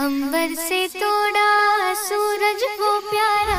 अंबर से तोड़ा, सूरज को प्यारा।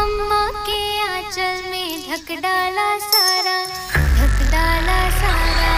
अम्मा के आंचल में ढक डाला सारा, ढक डाला सारा।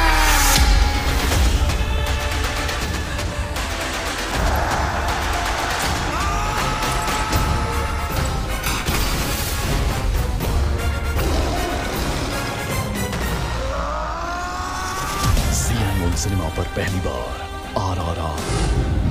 सिनेमा पर पहली बार। आर आर आर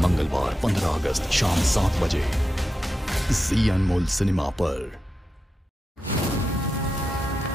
मंगलवार 15 अगस्त शाम सात बजे। जी अनमोल सिनेमा पर।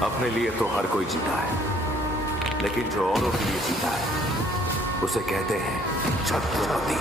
अपने लिए तो हर कोई जीता है लेकिन जो औरों के लिए जीता है उसे कहते हैं Chhatrapati.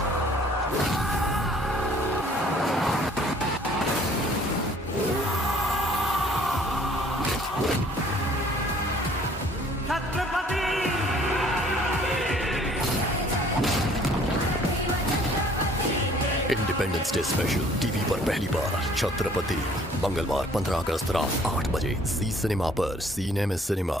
Independence day special TV पर पहली बार छत्रपति। मंगलवार 15 अगस्त रात 8 बजे सी सिनेमा पर सीने में सिनेमा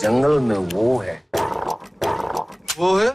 जंगल में वो है। वो है?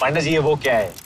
पांडे जी ये वो क्या है?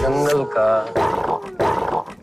जंगल का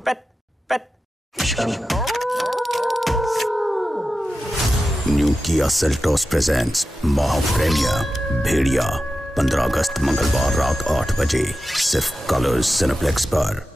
पेट पेट। न्यू किया सेल्टोस प्रेजेंट्स महाप्रेमिया भेड़िया। 15 अगस्त मंगलवार रात 8 बजे सिर्फ़ कलर्स सिनेप्लेक्स पर।